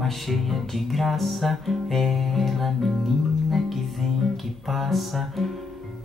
alma cheia de graça, ela, menina que vem, que passa,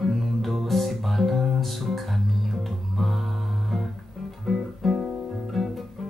num doce balanço, caminho do mar.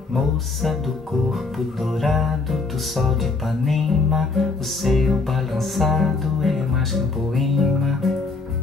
Moça do corpo dourado do sol de Ipanema, o seu balançado é mais que um poema,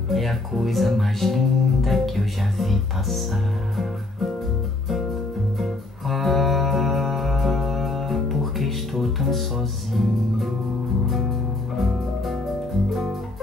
é a coisa mais linda que eu já vi passar. Tão sozinho?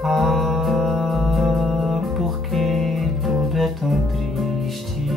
Ah, porque tudo é tão triste?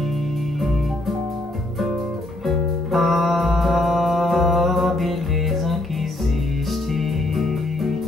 A beleza que existe,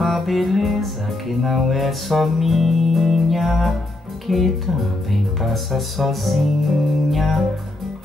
a beleza que não é só minha, que também passa sozinha.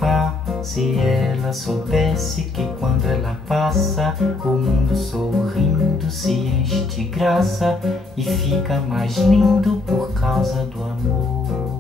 Ah, se ela soubesse que quando ela passa, o mundo sorrindo se enche de graça e fica mais lindo por causa do amor.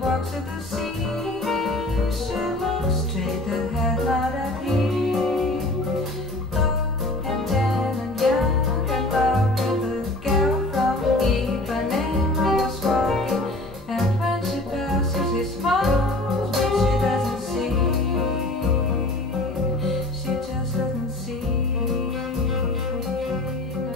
walks at the sea, she looks straight at